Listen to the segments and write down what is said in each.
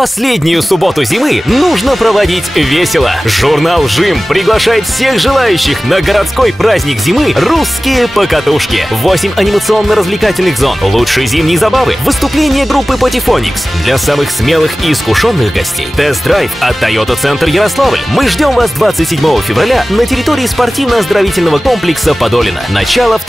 Последнюю субботу зимы нужно проводить весело. Журнал «Жим» приглашает всех желающих на городской праздник зимы «Русские покатушки». 8 анимационно-развлекательных зон, лучшие зимние забавы, выступление группы Патифоникс для самых смелых и искушенных гостей. Тест-драйв от Toyota Центр Ярославль. Мы ждем вас 27 февраля на территории спортивно-оздоровительного комплекса Подолина. Начало в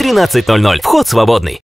13.00. Вход свободный.